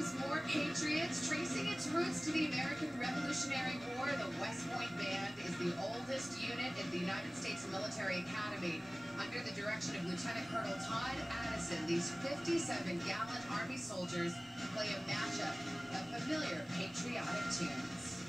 comes more Patriots, tracing its roots to the American Revolutionary War. The West Point Band is the oldest unit in the United States Military Academy. Under the direction of Lieutenant Colonel Todd Addison, these 57 gallant Army soldiers play a matchup of familiar patriotic tunes.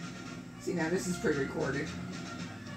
See, now this is pre-recorded.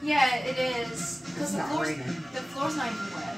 Yeah, it is. Because It's the not floor's, raining. the floor's not even wet.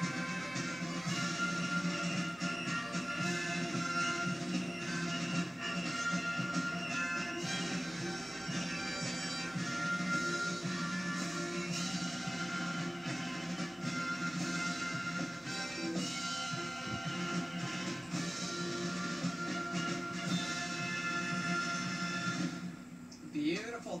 beautiful.